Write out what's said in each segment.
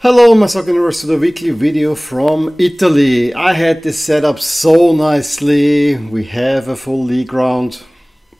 Hello, my soccer universe to the weekly video from Italy. I had this set up so nicely. We have a full league round,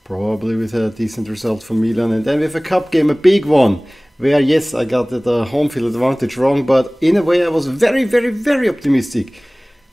probably with a decent result for Milan, and then we have a cup game, a big one, where yes, I got the home field advantage wrong, but in a way I was very, very, very optimistic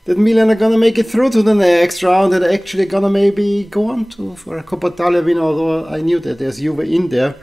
that Milan are gonna make it through to the next round and actually gonna maybe go on to for a Coppa Italia win, although I knew that there's Juve in there.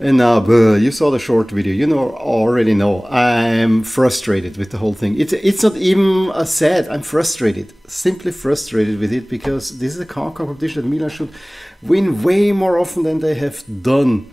And now, uh, you saw the short video. You know already know I'm frustrated with the whole thing. It's it's not even a sad. I'm frustrated, simply frustrated with it because this is a car competition that Milan should win way more often than they have done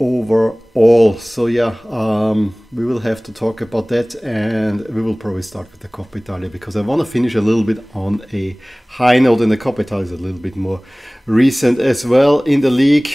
overall. So yeah, um, we will have to talk about that, and we will probably start with the Coppa Italia because I want to finish a little bit on a high note, and the Coppa Italia is a little bit more recent as well in the league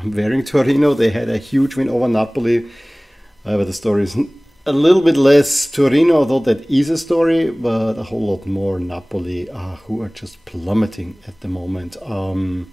wearing Torino. They had a huge win over Napoli. Uh, but the story is a little bit less Torino, although that is a story, but a whole lot more Napoli, uh, who are just plummeting at the moment. Um,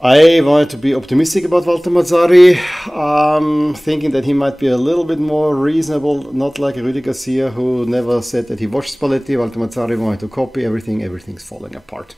I wanted to be optimistic about Walter Mazzarri, um, thinking that he might be a little bit more reasonable, not like Rudi Garcia, who never said that he watched Spalletti. Walter Mazzarri wanted to copy everything, everything's falling apart.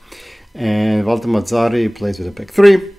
And Walter Mazzarri plays with a back three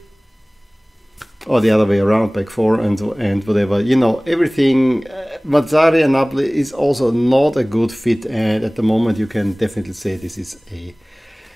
or the other way around, back four and and whatever. You know, everything. Uh, Mazzarri and Napoli is also not a good fit, and at the moment you can definitely say this is a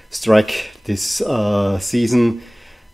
strike this uh, season.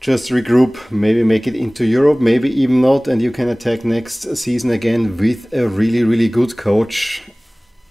Just regroup, maybe make it into Europe, maybe even not, and you can attack next season again with a really, really good coach.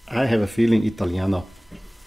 I have a feeling Italiano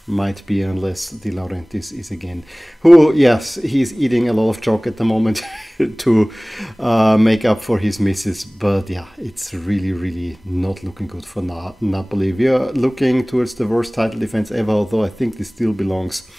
might be unless De Laurentiis is again. Who yes he's eating a lot of chalk at the moment to uh, make up for his misses but yeah it's really really not looking good for Na- Napoli. We are looking towards the worst title defense ever although I think this still belongs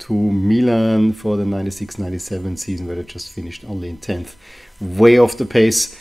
to Milan for the 96-97 season where they just finished only in 10th way off the pace.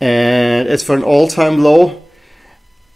And as for an all-time low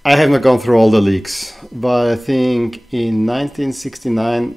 I have not gone through all the leaks, but I think in 1969,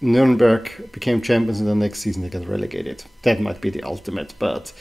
Nuremberg became champions, and the next season they got relegated. That might be the ultimate, but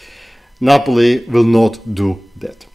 Napoli will not do that.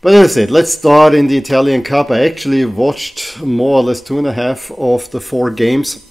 But as I said, let's start in the Italian Cup. I actually watched more or less two and a half of the four games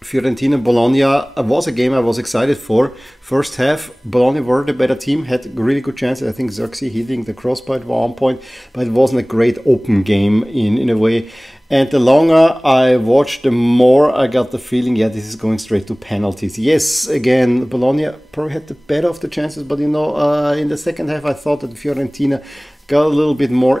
Fiorentina Bologna was a game I was excited for. First half, Bologna were the better team, had really good chances. I think Zirkzee hitting the crossbar at one point, but it wasn't a great open game in, in a way. And the longer I watched, the more I got the feeling, yeah, this is going straight to penalties. Yes, again, Bologna probably had the better of the chances, but you know, uh, in the second half, I thought that Fiorentina got a little bit more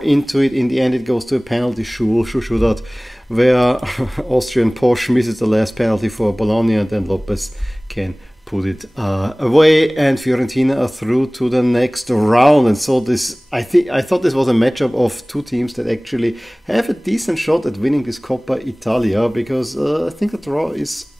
into it. In the end, it goes to a penalty shootout where Austrian Posch misses the last penalty for Bologna and then Lopez can put it uh, away and Fiorentina are through to the next round and so this I think I thought this was a matchup of two teams that actually have a decent shot at winning this Coppa Italia because uh, I think the draw is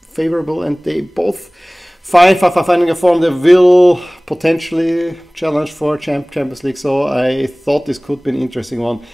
favorable and they both find for finding a form they will potentially challenge for Champions League so I thought this could be an interesting one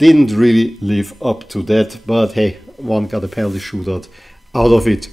didn't really live up to that, but hey, one got a penalty shootout out of it.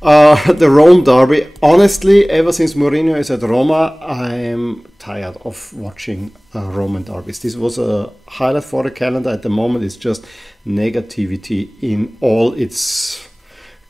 Uh, the Rome derby, honestly, ever since Mourinho is at Roma, I'm tired of watching uh, Roman derbies. This was a highlight for the calendar. At the moment, it's just negativity in all its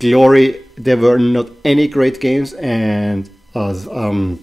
glory. There were not any great games, and uh, um,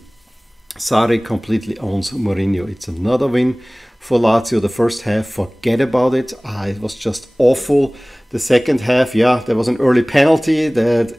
completely owns Mourinho. It's another win for Lazio. The first half, forget about it. Ah, it was just awful. The second half, yeah, there was an early penalty that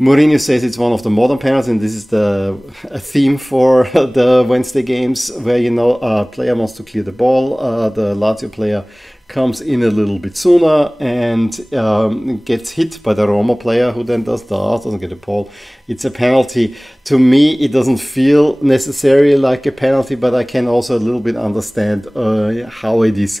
Mourinho says it's one of the modern penalties, and this is the a theme for the Wednesday games where you know a player wants to clear the ball, uh, the Lazio player comes in a little bit sooner and um, gets hit by the Roma player who then does that, doesn't get a ball. It's a penalty. To me, it doesn't feel necessarily like a penalty, but I can also a little bit understand uh, how it is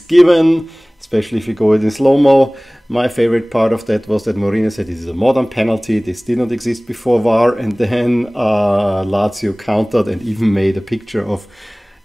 given, especially if you go in slow mo. My favorite part of that was that Mourinho said this is a modern penalty. This did not exist before VAR, and then uh, Lazio countered and even made a picture of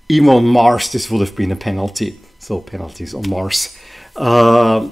even on Mars. This would have been a penalty so penalties on Mars. Uh,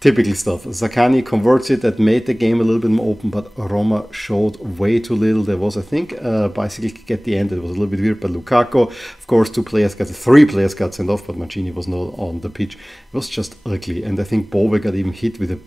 typical stuff. Zaccagni converts it, that made the game a little bit more open, but Roma showed way too little. There was, I think, a bicycle kick at the end. It was a little bit weird, but Lukaku, of course, two players got, three players got sent off, but Mancini was not on the pitch. It was just ugly, and I think Bove got even hit with a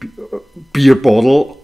beer bottle.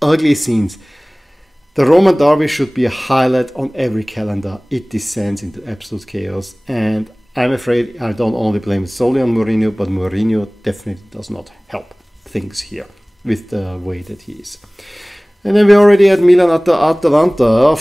Ugly scenes. The Roman derby should be a highlight on every calendar. It descends into absolute chaos, and I'm afraid I don't only blame it solely on Mourinho, but Mourinho definitely does not help things here with the way that he is. And then we already had Milan at the Atalanta.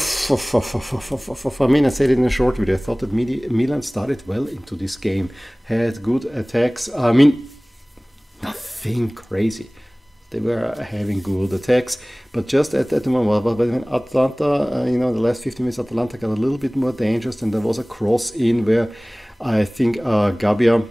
I mean, I said it in a short video. I thought that Milan started well into this game, had good attacks. I mean, nothing crazy. They were having good attacks, but just at, at the moment, but when Atalanta, uh, you know, the last 15 minutes, Atalanta got a little bit more dangerous, and there was a cross in where I think uh, Gabbia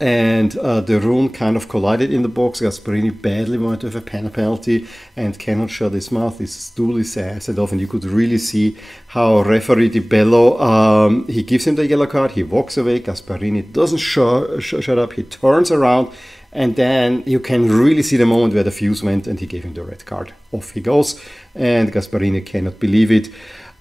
and uh, De Roon kind of collided in the box. Gasperini badly wanted to have a penalty and cannot shut his mouth. His stool is set off, and you could really see how referee Di Bello um, he gives him the yellow card. He walks away. Gasperini doesn't sh- sh- shut up. He turns around, and then you can really see the moment where the fuse went, and he gave him the red card. Off he goes, and Gasperini cannot believe it.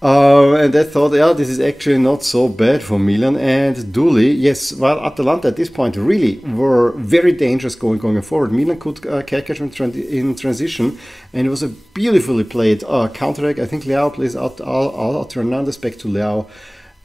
Uh, and I thought, yeah, this is actually not so bad for Milan. And Dulli, yes, while Atalanta at this point really were very dangerous going going forward, Milan could uh, catch him in transition, and it was a beautifully played uh, counterattack. I think Leao plays out, out, out Hernandez back to Leao,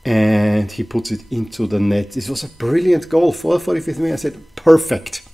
and he puts it into the net. This was a brilliant goal for 45th minute. I said, perfect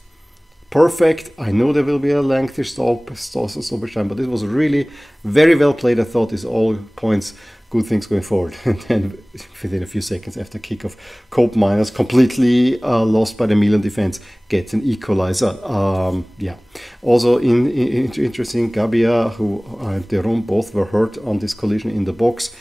perfect. I know there will be a lengthy stop, time, but this was really very well played. I thought is all points good things going forward. and then within a few seconds after kickoff, Koopmeiners completely uh, lost by the Milan defense gets an equalizer. Um, yeah. Also in, in, interesting, Gabbia who and De Roon both were hurt on this collision in the box.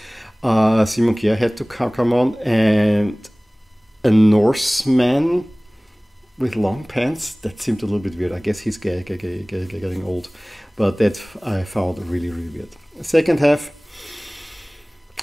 Uh, Simon Kjær had to come on and a Norseman with long pants. That seemed a little bit weird. I guess he's getting old, but that I found really, really weird. Second half,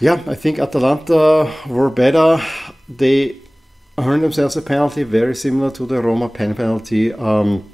yeah, I think Atalanta were better. They earned themselves a penalty very similar to the Roma pen penalty. Um,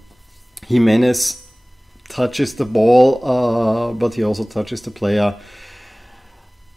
Jimenez touches the ball, uh, but he also touches the player.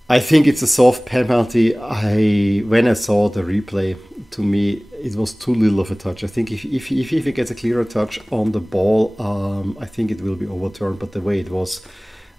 I think it's a soft penalty. I when I saw the replay, to me it was too little of a touch. I think if if if, he gets a clearer touch on the ball, um, I think it will be overturned. But the way it was,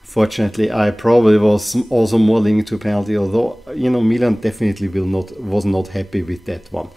fortunately, I probably was also more leaning to penalty. Although you know Milan definitely will not was not happy with that one.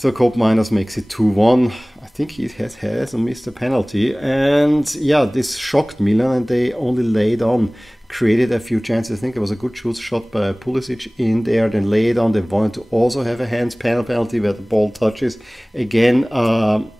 So Koopmeiners makes it 2-1. I think he has, has missed a penalty. And yeah, this shocked Milan and they only laid on created a few chances. I think it was a good shoot shot by Pulisic in there, then laid on. They wanted to also have a hands panel penalty where the ball touches. Again, um,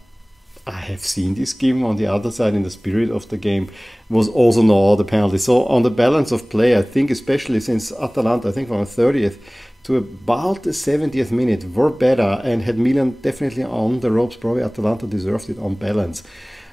I have seen this game on the other side in the spirit of the game was also no other penalty. So on the balance of play, I think especially since Atalanta, I think from the 30th to about the 70th minute were better and had Milan definitely on the ropes. Probably Atalanta deserved it on balance.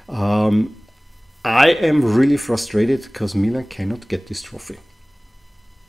Um, I am really frustrated because Milan cannot get this trophy.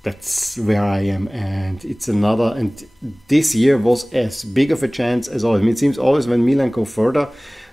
That's where I am, and it's another. And this year was as big of a chance as always. I mean, it seems always when Milan go further,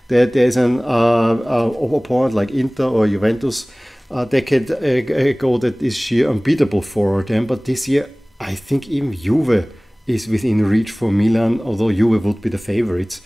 that there's an uh, uh, opponent like Inter or Juventus a decade ago that is sheer unbeatable for them. But this year, I think even Juve is within reach for Milan, although Juve would be the favorites.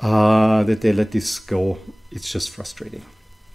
Uh, that they let this go, it's just frustrating.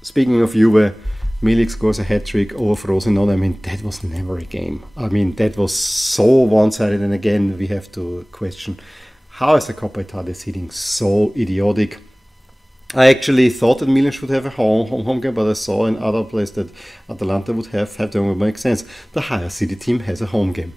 Speaking of Juve, Milik scores a hat trick over Frosinone. I mean, that was never a game. I mean, that was so one sided. And again, we have to question how is the Coppa Italia seating so idiotic? I actually thought that Milan should have a home, home, home game, but I saw in other places that Atalanta would have, have to make sense. The higher city team has a home game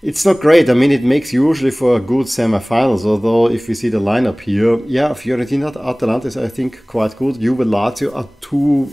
it's not great. I mean, it makes usually for a good semi-finals. Although if we see the lineup here, yeah, Fiorentina, Atalanta is I think quite good. Juve, Lazio are two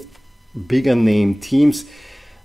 bigger name teams,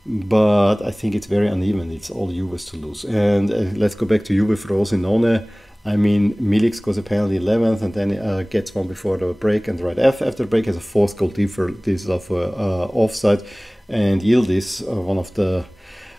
but I think it's very uneven. It's all Juve's to lose. And uh, let's go back to Juve Frosinone. I mean, Milik scores a penalty 11th and then uh, gets one before the break and right after the break has a fourth goal differ. This of uh, offside and Yildiz, uh, one of the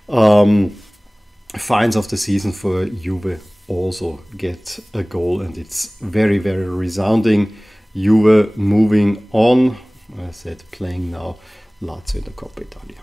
um, finds of the season for Juve also get a goal, and it's very, very resounding. Juve moving on. I said playing now Lazio in the Coppa Italia.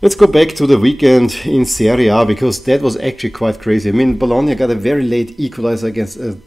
Let's go back to the weekend in Serie A because that was actually quite crazy. I mean, Bologna got a very late equalizer against a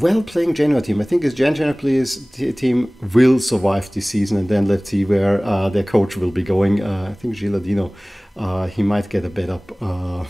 well-playing Genoa team. I think his Genoa team will survive this season, and then let's see where uh, their coach will be going. Uh, I think Gilardino, uh, he might get a better uh,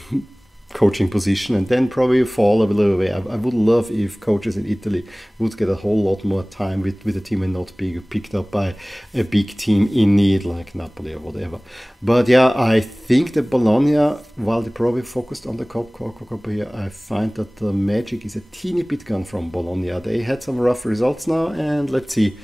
coaching position and then probably fall a little away. I, I, would love if coaches in Italy would get a whole lot more time with, with the team and not being picked up by a big team in need like Napoli or whatever. But yeah, I think that Bologna, while they probably focused on the Cup, Cup here, I find that the magic is a teeny bit gone from Bologna. They had some rough results now and let's see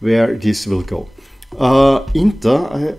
where this will go. Uh, Inter, I,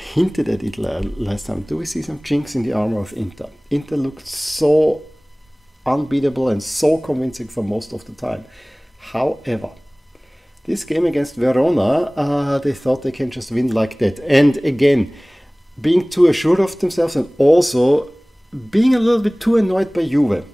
hinted at it last time. Do we see some chinks in the armor of Inter? Inter looked so unbeatable and so convincing for most of the time. However, this game against Verona, uh, they thought they can just win like that. And again, being too assured of themselves and also being a little bit too annoyed by Juve.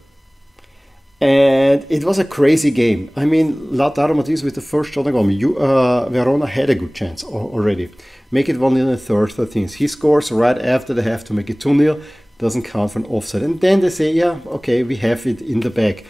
And it was a crazy game. I mean, Lautaro Martinez with the first shot on goal. Uh, Verona had a good chance already make it 1 0 in the third, 13. He scores right after they have to make it 2 0, doesn't count for an offside. And then they say, yeah, okay, we have it in the bag.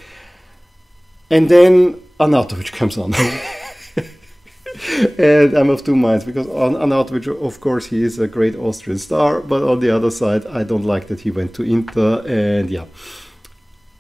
And then Arnautovic comes on. and I'm of two minds because on Arnautovic, of course, he is a great Austrian star, but on the other side, I don't like that he went to Inter. And yeah,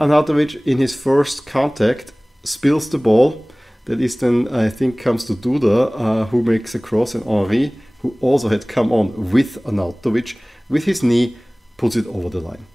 Arnautovic, in his first contact, spills the ball. That is then, I think, comes to Duda, uh, who makes a cross, and Henry, who also had come on with Arnautovic, with his knee, puts it over the line.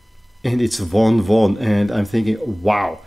And it's 1 1. And I'm thinking, wow.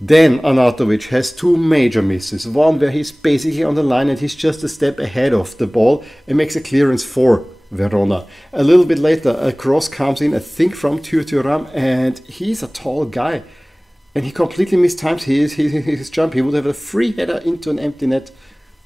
Then Arnautovic has two major misses. One where he's basically on the line and he's just a step ahead of the ball and makes a clearance for Verona. A little bit later, a cross comes in, I think from Thuram, and he's a tall guy. And he completely mistimes his, his, his jump. He would have a free header into an empty net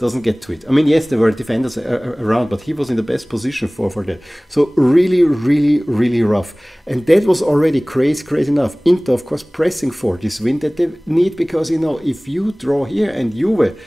doesn't get to it. I mean, yes, there were defenders uh, uh, around, but he was in the best position for, for that. So really, really, really rough. And that was already crazy, crazy enough. Inter, of course, pressing for this win that they need because, you know, if you draw here and Juve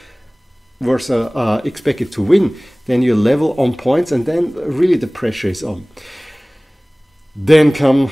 were uh, expected to win, then you level on points and then really the pressure is on. Then come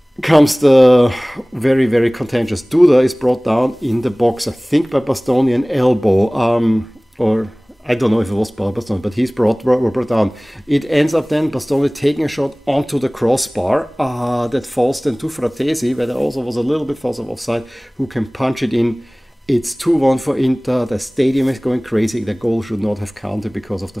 comes the very, very contentious. Duda is brought down in the box, I think by Bastoni and elbow. Um, or I don't know if it was Bastoni, but he's brought, brought down. It ends up then Bastoni taking a shot onto the crossbar uh, that falls then to Fratesi, where there also was a little bit false of offside, who can punch it in. It's 2 1 for Inter. The stadium is going crazy. The goal should not have counted because of the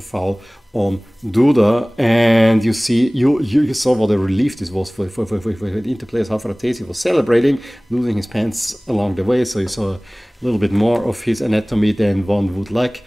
foul on Duda. And you see, you, you, you saw what a relief this was for, for, for, for, for Inter players. How Fratesi was celebrating, losing his pants along the way. So you saw a little bit more of his anatomy than one would like.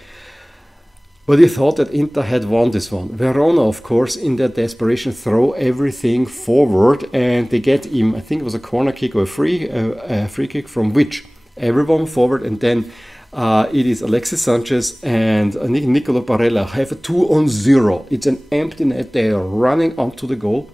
But he thought that Inter had won this one. Verona, of course, in their desperation, throw everything forward and they get him. I think it was a corner kick or a free, uh, a free kick from which everyone forward, and then uh, it is Alexis Sanchez and Nicolo Barella have a two on zero. It's an empty net. They are running onto the goal,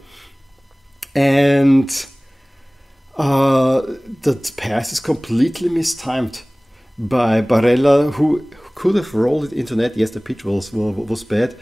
and uh, the pass is completely mistimed by Barella, who could have rolled it into net. Yes, the pitch was was bad,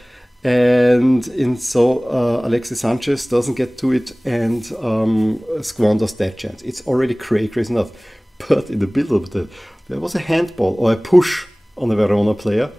and so uh, Alexis Sanchez doesn't get to it and um, squanders that chance. It's already crazy enough, but in the build-up, that there was a handball or a push on a Verona player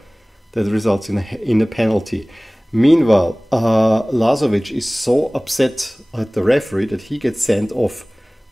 that results in a in a penalty. Meanwhile, uh, Lazovic is so upset at the referee that he gets sent off.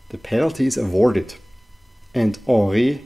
The penalty is awarded, and Henry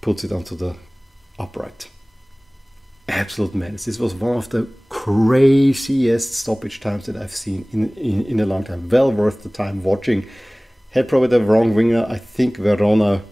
puts it onto the upright. Absolute madness. This was one of the craziest stoppage times that I've seen in, in, in a long time. Well worth the time watching. Had probably the wrong winger. I think Verona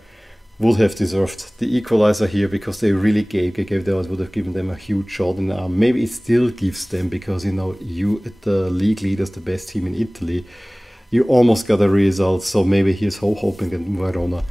would have deserved the equalizer here because they really gave, They gave them, would have given them a huge shot in the uh, arm. Maybe it still gives them because you know you the league leaders, the best team in Italy you almost got a result. So maybe he's hoping that Verona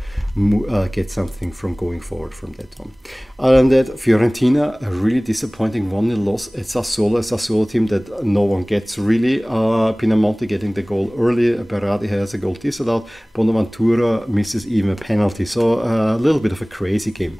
uh, get something from going forward from that one. Other than that, Fiorentina, a really disappointing 1 0 loss at Sassuolo, a Sassuolo team that no one gets really. Uh, Pinamonti getting the goal early, Berardi has a goal disallowed, Bonaventura misses even a penalty. So uh, a little bit of a crazy game.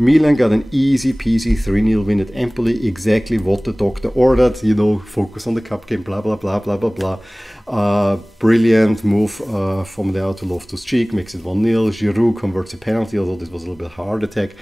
Milan got an easy peasy 3-0 win at Empoli, exactly what the doctor ordered, you know, focus on the cup game, blah, blah, blah, blah, blah, blah. Uh, brilliant move uh, from there to Loftus-Cheek, makes it 1-0. Giroud converts a penalty, although this was a little bit hard attack.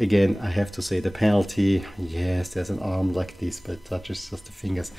Again, I have to say the penalty, yes, there's an arm like this, but touches just the fingers.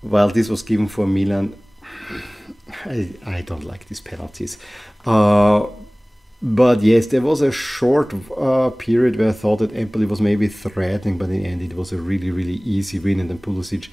While this was given for Milan, I, I don't like these penalties. Uh, but yes, there was a short uh, period where I thought that Empoli was maybe threatening, but in the end it was a really, really easy win. And then Pulisic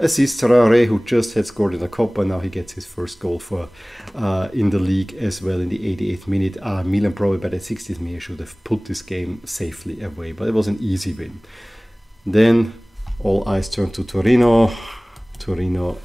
assists Traore, who just had scored in the Coppa. And now he gets his first goal for uh, in the league as well in the 88th minute. Uh, Milan probably by the 60th minute should have put this game safely away, but it was an easy win. Then all eyes turned to Torino. Torino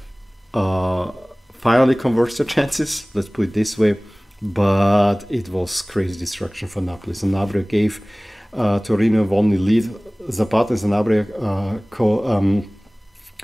uh, finally converts their chances. Let's put it this way but it was crazy destruction for Napoli. Sanabria gave uh, Torino one lead. Zapata and Sanabria uh, co, um,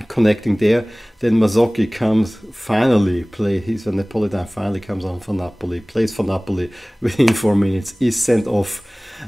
connecting there. Then Mazzocchi comes finally play. He's a Napolitan. Finally comes on for Napoli. Plays for Napoli within four minutes. Is sent off,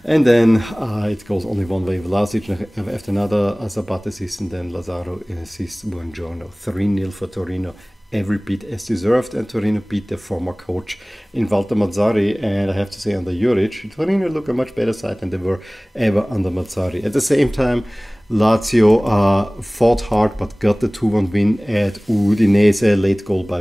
and then uh, it goes only one way. Vlasic after another Zapata assist, and then Lazaro assists Buongiorno. Three 0 for Torino every bit as deserved, and Torino beat their former coach in Walter Mazzarri. And I have to say, under Juric, Torino look a much better side than they were ever under Mazzarri. At the same time, Lazio uh, fought hard but got the 2 1 win at Udinese. Late goal by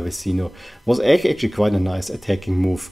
Vecino was actually quite a nice attacking move.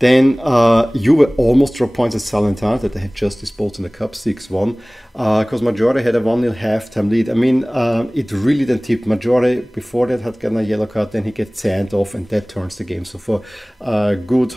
Then uh, Juve almost dropped points at Salernitana that they had just disposed in the Cup 6 1 because uh, Maggiore had a 1 0 halftime lead. I mean, uh, it really then tipped. Maggiore before that had gotten a yellow card, then he gets sent off, and that turns the game. So for uh, good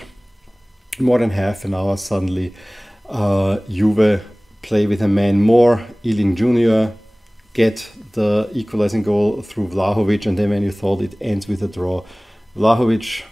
more than half an hour, suddenly uh, Juve play with a man more. Iling Jr. get the equalizing goal through Vlahovic, and then when you thought it ends with a draw, Vlahovic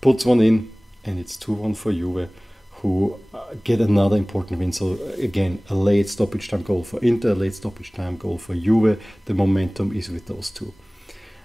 puts one in and it's 2 1 for Juve, who uh, get another important win. So, again, a late stoppage time goal for Inter, a late stoppage time goal for Juve. The momentum is with those two.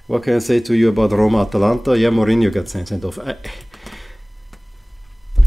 What can I say to you about Roma Atalanta? Yeah, Mourinho got sent off. I,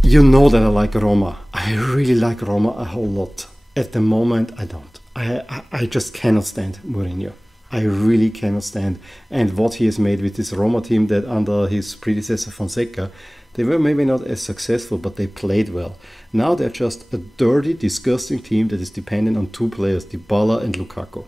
you know that I like Roma. I really like Roma a whole lot. At the moment, I don't. I, I, I just cannot stand Mourinho. I really cannot stand. And what he has made with this Roma team that under his predecessor Fonseca, they were maybe not as successful, but they played well. Now they're just a dirty, disgusting team that is dependent on two players, Dybala and Lukaku.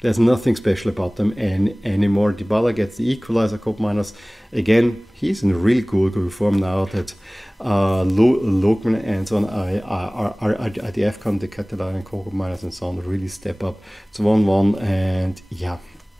There's nothing special about them any, anymore. Dybala gets the equalizer Koopmeiners. Again, he's in really cool, good form now that uh, Lookman and so on are, are, are, at the AFCON, the Catalan and Koopmeiners and so on really step up. It's 1 1, and yeah,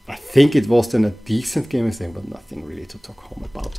I think it was then a decent game, I think, but nothing really to talk home about.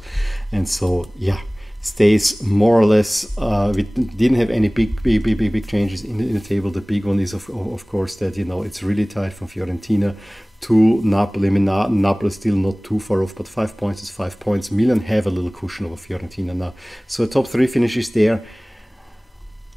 And so, yeah, stays more or less. Uh, we didn't have any big, big, big, big, big changes in the, in the table. The big one is, of, of course, that you know it's really tight from Fiorentina to Napoli. I mean, Na- Napoli is still not too far off, but five points is five points. Milan have a little cushion over Fiorentina now, so top three finishes there.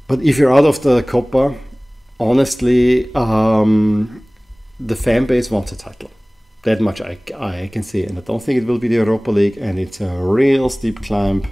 But if you're out of the Coppa, honestly, um, the fan base wants a title. That much I, I can say, and I don't think it will be the Europa League, and it's a real steep climb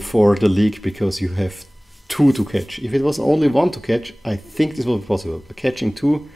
for the league because you have two to catch. If it was only one to catch, I think this will be possible. But catching two,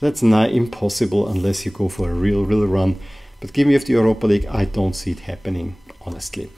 that's nigh impossible unless you go for a real, real run. But given you have the Europa League, I don't see it happening, honestly.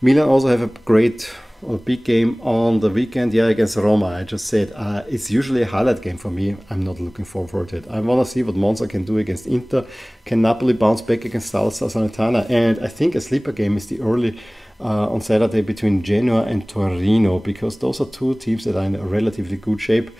Milan also have a great or big game on the weekend, yeah, against Roma. I just said uh, it's usually a highlight game for me. I'm not looking forward to it. I want to see what Monza can do against Inter. Can Napoli bounce back against Salernitana? And I think a sleeper game is the early uh, on Saturday between Genoa and Torino because those are two teams that are in a relatively good shape.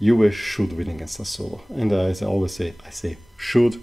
Juve should win against Sassuolo, and as I always say, I say should,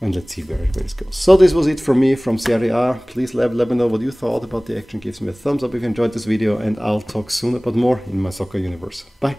and let's see where, where it goes. So this was it from me from Serie A. Please let, let me know what you thought about the action. Give me a thumbs up if you enjoyed this video, and I'll talk soon about more in my soccer universe. Bye.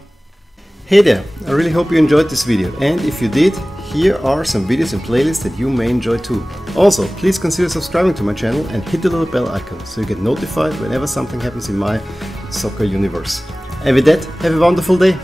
Hey there, I really hope you enjoyed this video and if you did, here are some videos and playlists that you may enjoy too. Also, please consider subscribing to my channel and hit the little bell icon so you get notified whenever something happens in my soccer universe. And with that, have a wonderful day.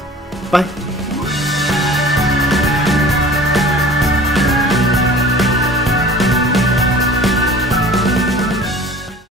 Bye!